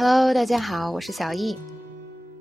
Hello，大家好，我是小易。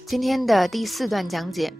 今天的第四段讲解。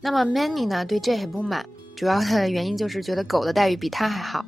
那么，Many 呢对 J 很不满，主要的原因就是觉得狗的待遇比他还好。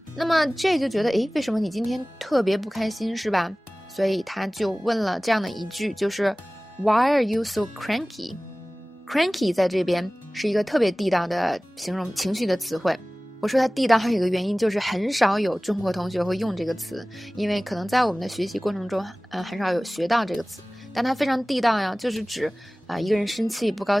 那么 J 就觉得，诶，为什么你今天特别不开心是吧？所以他就问了这样的一句，就是 Why are you so cranky？Cranky 在这边是一个特别地道的形容情绪的词汇。我说它地道还有一个原因，就是很少有中国同学会用这个词，因为可能在我们的学习过程中，嗯，很少有学到这个词。但它非常地道呀，就是指啊一个人生气不高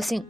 兴。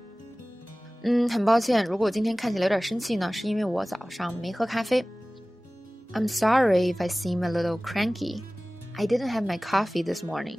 嗯，很抱歉，如果我今天看起来有点生气呢，是因为我早上没喝咖啡。I'm sorry if I seem a little cranky. I didn't have my coffee this morning.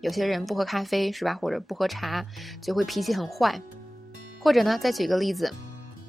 有些人不喝咖啡是吧，或者不喝茶就会脾气很坏。或者呢，再举个例子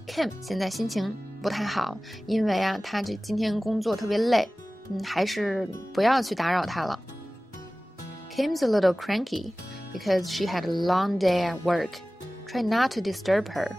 ，Kim 现在心情。不太好，因为啊，他这今天工作特别累，嗯，还是不要去打扰他了。Kim's a little cranky because she had a long day at work. Try not to disturb her.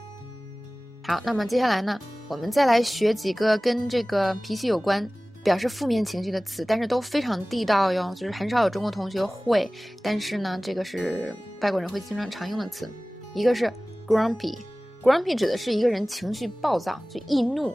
好，那么接下来呢，我们再来学几个跟这个脾气有关、表示负面情绪的词，但是都非常地道哟，就是很少有中国同学会，但是呢，这个是外国人会经常常用的词，一个是 grumpy。Grumpy 指的是一个人情绪暴躁，就易怒。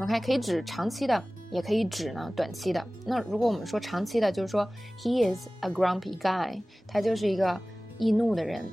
OK，可以指长期的，也可以指呢短期的。那如果我们说长期的，就是说 He is a grumpy guy，他就是一个易怒的人。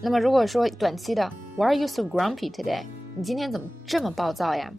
那么如果说短期的，Why are you so grumpy today？你今天怎么这么暴躁呀？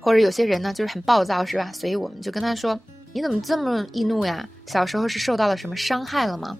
或者有些人呢就是很暴躁，是吧？所以我们就跟他说，你怎么这么易怒呀？小时候是受到了什么伤害了吗？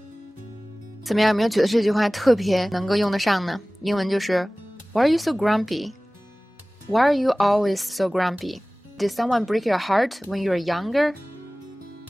怎么样？有没有觉得这句话特别能够用得上呢？英文就是。Why are you so grumpy? Why are you always so grumpy? Did someone break your heart when you were younger?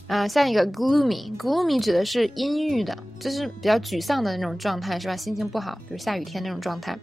啊，下一个 gloomy，gloomy 指的是阴郁的，就是比较沮丧的那种状态，是吧？心情不好，比如下雨天那种状态。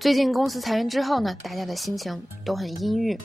最近公司裁员之后呢，大家的心情都很阴郁。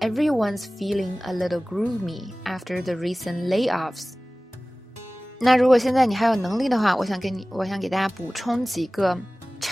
Everyone's feeling a little gloomy after the recent layoffs. 那如果现在你还有能力的话，我想给你，我想给大家补充几个。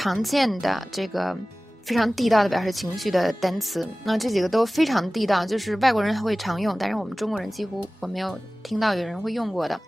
常见的这个非常地道的表示情绪的单词，那这几个都非常地道，就是外国人会常用，但是我们中国人几乎我没有听到有人会用过的。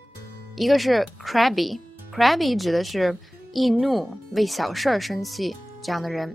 一个是 crabby，crabby 指的是易怒、为小事儿生气这样的人。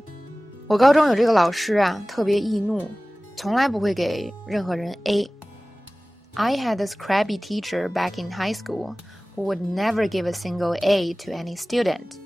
我高中有这个老师啊，特别易怒，从来不会给任何人 A。I had this crabby teacher back in high school who would never give a single A to any student.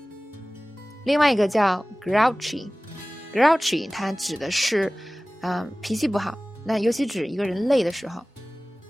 另外一个叫 grouchy，grouchy 它指的是，嗯，脾气不好。那尤其指一个人累的时候。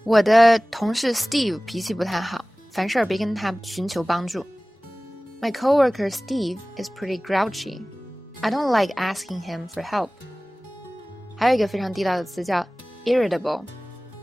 我的同事 Steve 脾气不太好，凡事别跟他寻求帮助。My coworker Steve is pretty grouchy. I don't like asking him for help. 还有一个非常地道的词叫 irritable，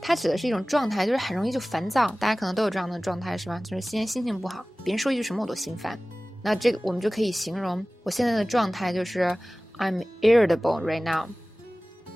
它指的是一种状态，就是很容易就烦躁。大家可能都有这样的状态，是吧？就是今天心情不好，别人说一句什么我都心烦。那这个我们就可以形容我现在的状态就是 I'm irritable right now。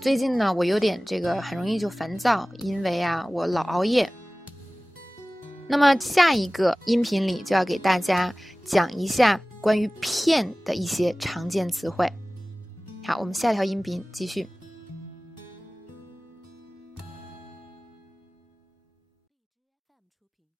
最近呢，我有点这个很容易就烦躁，因为啊我老熬夜。那么下一个音频里就要给大家讲一下关于骗的一些常见词汇。好，我们下条音频继续。